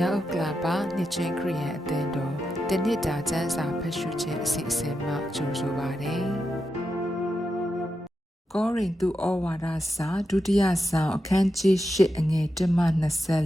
မြောက်ကလာပါနှစ်ချင်းခရီးယန်အသင်းတော်တနစ်တာကျမ်းစာဖတ်ရှုခြင်းအစီအစဉ်မှကြိုဆိုပါရစေ။ကောရိန္သုဩဝါဒစာဒုတိယဆောင်အခန်းကြီး၈အငယ်1မှ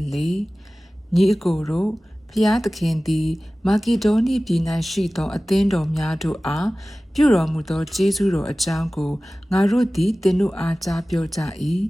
24ညီအကိုတို့ဖျားသခင်သည်မာကီဒေါနီပြည်၌ရှိသောအသင်းတော်များတို့အားပြုတော်မူသောကျေးဇူးတော်အကြောင်းကိုငါတို့သည်သင်တို့အားကြားပြောကြ၏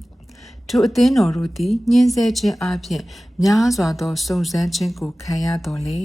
ထိုအသင်းတော်တို့သည်ညှင်းဆဲခြင်းအပြင်များစွာသောစုံစမ်းခြင်းကိုခံရတော်လေ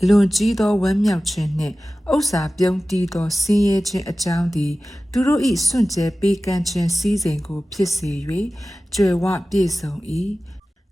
အလွန်ကြီးသောဝမ်းမြောက်ခြင်းနှင့်ဥစ္စာပြုံးတီးသောဆင်းရဲခြင်းအကြောင်းသည်သူတို့၏စွန့်ကြဲပေးကမ်းခြင်းစည်းစိမ်ကိုဖြစ်စေ၍ကြွယ်ဝပြည့်စုံ၏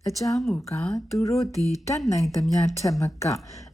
အကြောင်းမူကားသူတို့သည်တတ်နိုင်သမျှထက်မက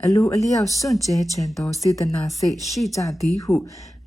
အလိုအလျောက်စွန့်ကြဲခြင်းသောစေတနာစိတ်ရှိကြသည်ဟု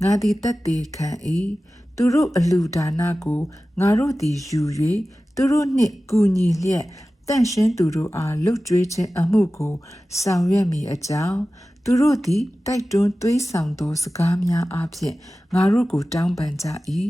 ငါသည်တတ်သေးခံ၏သူတို့အလူဒါနကိုငါတို့သည်ယူ၍ သူတို့နှင့်ကူညီလျက်တန့်ရှင်းသူတို့အားလှုပ်ကြွေးခြင်းအမှုကို ဆောင်ရွက်မိအကြောင်းသူတို့သည်တိုက်တွန်းသွေးဆောင်သောစကားများအပြင်ငါတို့ကိုတောင်းပန်ကြ၏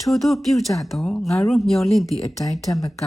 ထို့သောပြုကြသောငါတို့မျှော်လင့်သည့်အတိုင်းထက်မက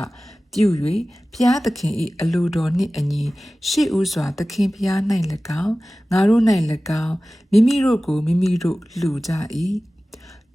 ပြု၍ဖျားသခင်၏အလိုတော်နှင့်အညီရှေ့ဦးစွာသခင်ဖျား၌၎င်းငါတို့၌၎င်းမိမိတို့ကိုမိမိတို့လှူကြ၏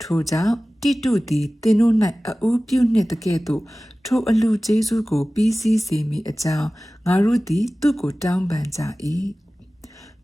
ထိုကြောင့်တိတုသည်သင်တို့၌အူးပြုနှင့်တကဲ့သို့ထိုအလူကျေးဇူးကိုပြီးစီးစေမိအကြောင်းငါတို့သည်သူ့ကိုတောင်းပန်ကြ၏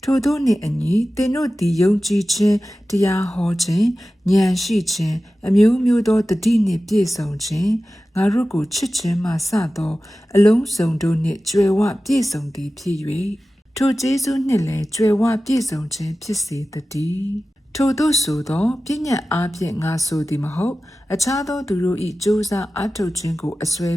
ထို့သောနှင့်အညီသင်တို့သည်ယုံကြည်ခြင်းတရားဟောခြင်းဉာဏ်ရှိခြင်းအမျိုးမျိုးသောတတိနှင့်ပြည့်စုံခြင်းငါတို့ကိုချစ်ခြင်းမှစသော အလုံးစုံတို့နှင့်ကြွယ်ဝပြည့်စုံသည်ဖြစ်၍ထိုကျေးဇူးနှင့်လည်းကြွယ်ဝပြည့်စုံခြင်းဖြစ်စေတည်း ထို့သို့ဆိုသောပြည့်ညတ်အားဖြင့်ငါဆိုသည်မဟုတ် အခြားသောသူတို့၏ကြိုးစားအထုတ်ခြင်းကိုအစွဲ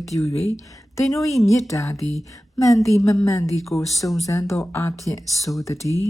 ပြု၍သင်တို့၏မေတ္တာသည်မှန်သည်မမှန်သည်ကိုစုံစမ်းသောအားဖြင့်ဆိုသည်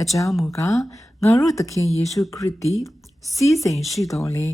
အကြောင်းမူကားငါတို့သခင်ယေရှုခရစ်သည်စီးစိမ်ရှိတော်လေ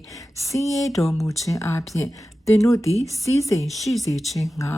စင်းရဲတော်မူခြင်းအားဖြင့်သင်တို့သည်စီးစိမ်ရှိစေခြင်းငှာ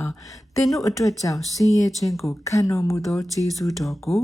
သင်တို့အတွက်ကြောင့်စင်းရဲခြင်းကိုခံတော်မူသောကျေးဇူးတော်ကို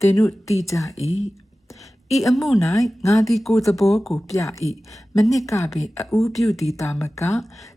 သင်တို့သိကြ၏ ဤအမှု၌ငါသည်ကိုယ်သဘောကိုပြ၏မနှစ်ကပင်အူးပြုသည်တာမက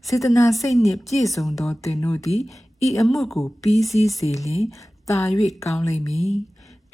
စေတနာစိတ်နှင့်ပြည့်စုံသောသင်တို့သည်ဤအမှုကိုပြီးစည်းစေလျင်တာ၍ကောင်းလိမ့်မည်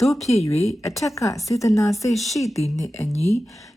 တို့ဖြစ်၍အထက်ကစေတနာစိတ်ရှိသည်နှင့်အညီ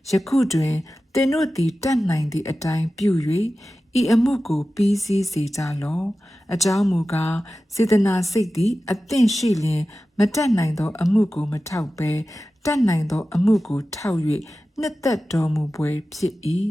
ယခုတွင်သင်တို့သည်တတ်နိုင်သည့်အတိုင်းပြု၍ဤအမှုကိုပြီးစည်းစေကြလောအကြောင်းမူကားစေတနာစိတ်သည်အသင့်ရှိလျင် မတတ်နိုင်သော အမှုကိုမထောက်ဘဲ တတ်နိုင်သောအမှုကိုထောက်၍နှစ်သက်တော်မူပွဲဖြစ်၏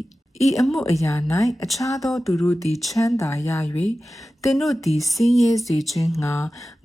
ဤအမှုအရာ၌အခြားသောသူတို့သည်ချမ်းသာရ၍သင်တို့သည်စင်းရဲစေခြင်းငှာ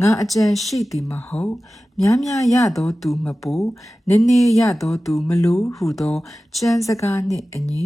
ငါအကြံရှိသည်မဟုတ်များများရသောသူမပူနည်းနည်းရသောသူမလိုဟုသောကျမ်းစကားနှင့်အညီ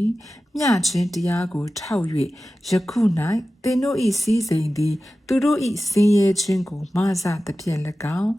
မျှခြင်းတရားကိုထောက်၍ယခု၌သင်တို့၏စည်းစိမ်သည် သူတို့၏စင်းရဲခြင်းကိုမဆသဖြင့်၎င်း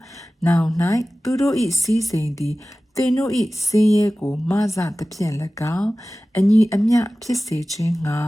နောင်၌သူတို့၏စည်းစိမ်သည် သင်တို့၏စင်းရဲကိုမဆသဖြင့်၎င်းအညီအမျှဖြစ်စေခြင်းငါ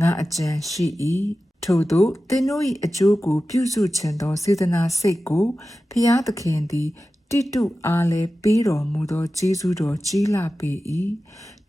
ငါအကြံရှိ၏ထို့သောသင်တို့၏အကျိုးကို ပြုစုခြင်းသောစေတနာစိတ်ကိုဖျားသခင်သည်တိတုအားလည်းပေးတော်မူသောကျေးဇူးတော်ကြီးလာပေ၏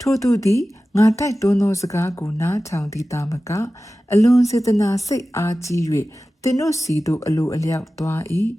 ထို့သူသည်ငါတိုက်တွန်းသောစကားကိုနားထောင်သည်တာမက အလွန်စေတနာစိတ်အားကြီး၍သင်တို့စီသို့အလိုအလျောက်သွား၏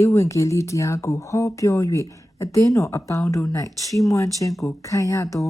ဧဝံဂေလိတရားကိုဟောပြော၍ အသင်းတော်အပေါင်းတို့၌ချီးမွမ်းခြင်းကိုခံရသော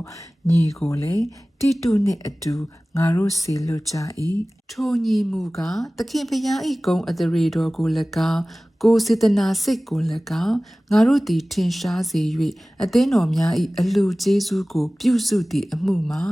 ညီကိုလည်းတိတုနှင့်အတူငါတို့စေလွတ်ကြ၏ထိုညီမူကားသခင်ဖျား၏ဂုံအတရေတော်ကို၎င်းကိုစေတနာစိတ်ကို၎င်းငါတို့သည်ထင်ရှားစေ၍အသင်းတော်များ၏အလူကျေးဇူးကို ပြုစုသည့်အမှုမှာ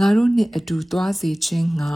ငါတို့နှင့်အတူသွားစေခြင်းငှာ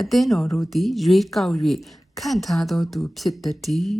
အသင်းတော်တို့သည် ရွေးကောက်၍ ခန့်ထားသောသူဖြစ်သည်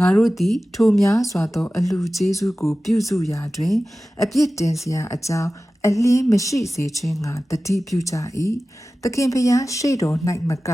ငါတို့သည် ထိုများစွာသော အလူကျေးဇူးကို ပြုစုရာတွင် အပြစ်တင်စရာအကြောင်းအလင်းမရှိစေခြင်းငါတတိပြုကြ၏သခင်ဖျားရှေ့တော်၌မက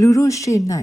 လူတို့ရှေ့၌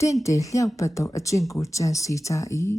တင့်တယ်လျှောက်ပတ်သောအကျင့်ကိုကြံစီကြ၏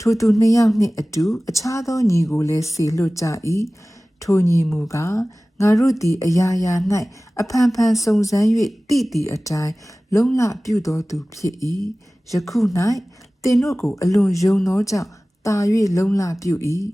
ထိုသူနှစ်ယောက်နှင့်အတူ အခြားသောညီကိုလည်းစေလွတ်ကြ၏ထိုညီမူကား ငါတို့သည်အရာရာ၌အဖန်ဖန်စုံစမ်း၍တည်တည်အတိုင်းလုံလပြုသောသူဖြစ်၏ယခု၌သင်တို့ကိုအလွန်ယုံသောကြောင့်တာ၍လုံလပြု၏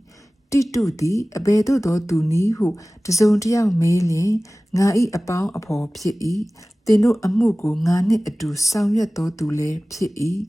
တိတုသည်အဘယ်သို့သောသူနည်းဟုတစုံတစ်ယောက်မေးလျင်ငါ၏အပေါင်းအဖော်ဖြစ်၏သင်တို့အမှုကိုငါနှင့်အတူဆောင်ရွက်သောသူလည်းဖြစ်၏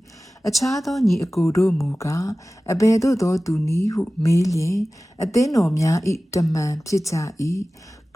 အခြားသောညီအကိုတို့မူကားအဘယ်သို့သောသူနည်းဟုမေးလျင်အသင်းတော်များ၏တမန်ဖြစ်ကြ၏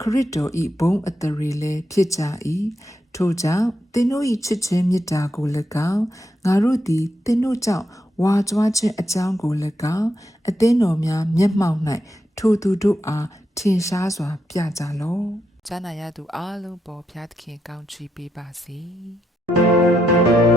ခရစ်တော်၏ဘုံအတရေလည်းဖြစ်ကြ၏ထို့ကြောင့်သင်တို့၏ချစ်ခြင်းမေတ္တာကို၎င်းငါတို့သည်သင်တို့ကြောင့်ဝါကြွားခြင်းအကြောင်းကို၎င်းအသင်းတော်များမျက်မှောက်၌ထိုသူတို့အားထင်ရှားစွာ ပြကြလော့။ဈာနာရသူအားလုံးပေါ်ဖျားသခင်ကောင်းချီးပေးပါစေ။။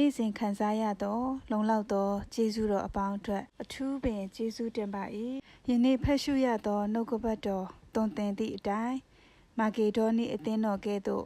နေ့စဉ်ခံစားရသောလုံလောက်သောကျေးဇူးတော်အပေါင်းအတွက်အထူးပင်ကျေးဇူးတင်ပါ၏။ယနေ့ဖတ်ရှုရသောနှုတ်ကပတ်တော်တုံသင်သည့်အတိုင်းမာဂေဒေါနိအသင်းတော်ကဲ့သို့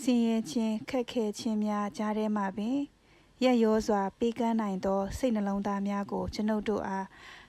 ဆင်းရဲခြင်းခက်ခဲခြင်းများကြားထဲမှာပင်ရက်ရောစွာပေးကမ်းနိုင်သောစိတ်နှလုံးသားများကိုကျွန်ုပ်တို့အား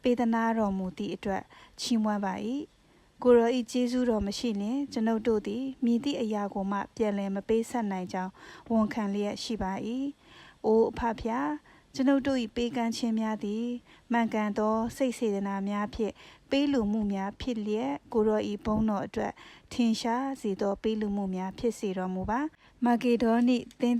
ပေးသနာတော်မူသည့်အတွက်ချီးမွမ်းပါ၏။ကိုရောဤကျေးဇူးတော်မရှိလျင်ကျွန်ုပ်တို့သည်မြည်သည့်အရာကိုမှပြန်လည်မပေးဆက်နိုင်ကြောင်းဝန်ခံလျက်ရှိပါ၏။ အိုအဖဖျားကျွန်ုပ်တို့၏ပေးကမ်းခြင်းများသည်မှန်ကန်သော စိတ်စေတနာများဖြင့်ပေးလူမှုများဖြစ်လျက်ကိုရောဤဘုန်းတော်အတွက်ထင်ရှားစေသော ပေးလူမှုများဖြစ်စေတော်မူပါ။မာဂေဒေါနိသင်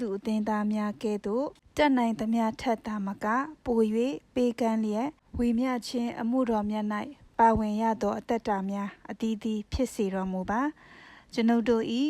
သူအသင်းသားများကဲ့သို့တက်နိုင်သမျှထက်သာမကပို၍ပေးကမ်းလျက်ဝေမျှခြင်းအမှုတော်မြတ်၌ပါဝင်ရသောအသက်တာများအသီးသီးဖြစ်စေတော်မူပါကျွန်ုပ်တို့ဤ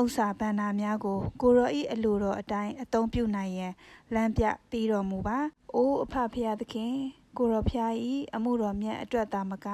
ဥစ္စာဘန္နာများကို ကိုရောဤအလိုတော်အတိုင်းအသုံးပြုနိုင်ရန်လမ်းပြပေးတော်မူပါအိုးအဖဖရာသခင် ကိုရောဖျားဤအမှုတော်မြတ်အတွက်သာမက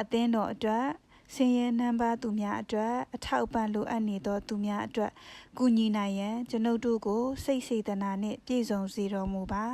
အသင်းတော်အတွက်ဆင်းရဲနှမ်းပါသူများအတွက်အထောက်အပံ့လိုအပ်နေသောသူများအတွက်ကူညီနိုင်ရန်ကျွန်ုပ်တို့ကို စိတ်စေတနာနှင့်ပြည့်စုံစေတော်မူပါ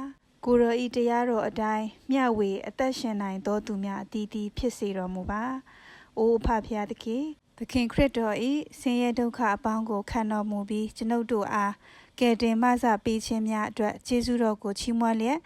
ကိုရောဤတရားတော်အတိုင်းမျှဝေအသက်ရှင်နိုင်သောသူများအသီးသီးဖြစ်စေတော်မူပါ။အိုးအဖဖျားသခင် သခင်ခရစ်တော်ဤဆင်းရဲဒုက္ခအပေါင်းကိုခံတော်မူပြီးကျွန်ုပ်တို့အားကယ်တင်မဆပေးခြင်းများအတွက်ကျေးဇူးတော်ကိုချီးမွမ်းလျက်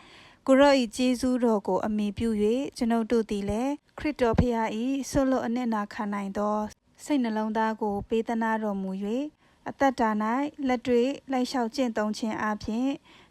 ကိုရောဤကျေးဇူးတော်ကိုအမိပြု၍ကျွန်ုပ်တို့သည်လည်းခရစ်တော်ဖျားဤဆွတ်လွတ်အနစ်နာခံနိုင်သောစိတ်နှလုံးသားကို ပေးသနာတော်မူ၍အသက်တာ၌လက်တွေ့လိုက်လျှောက်ကျင့်သုံးခြင်းအပြင်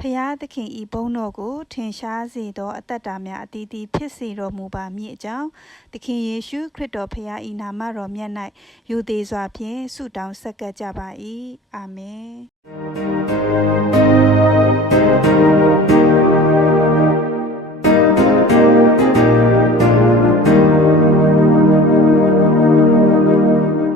ဖျားသခင်ဤဘုန်းတော်ကို ထင်ရှားစေသောအသက်တာများအသီးသီးဖြစ်စေတော်မူပါမည်အကြောင်းသခင်ယေရှုခရစ်တော်ဖျားဤနာမတော်မြတ်၌ယူသေးစွာဖြင့်ဆုတောင်းဆက်ကပ်ကြပါ၏အာမင်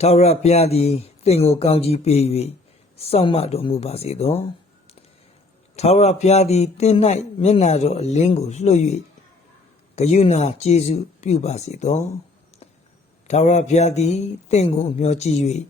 ထာဝရဘုရားသည်သင်ကိုကောင်းကြီးပေး၍စောင့်မတော်မူပါစေသော ထာဝရဘုရားသည်သင်၌မျက်နာတော်အလင်းကိုလွှတ်၍ဂယုဏကျေးဇူးပြုပါစေသောထာဝရဘုရားသည်သင်ကိုမျှော်ကြည့်၍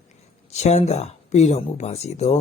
ချမ်းသာပေးတော်မူပါစေသော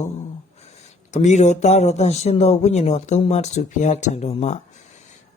သမီးတော်သားတော်တန်ရှင်သောဝိညာဉ်တော်သုံးပါးတစုဘုရားထံတော်မှ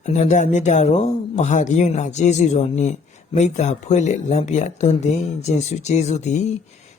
အနန္တမေတ္တာတော်မဟာဂယုဏကျေးဇူးတော်နှင့်မိတ္တာဖွဲ့လက်လမ်းပြတွင်တင်ခြင်းစုကျေးဇူးသည်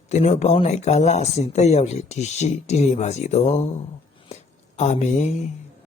သင်တို့ပေါင်း၌ကာလအစဉ်တက်ရောက်လေတည်ရှိတည်နေပါစေသော အာမင်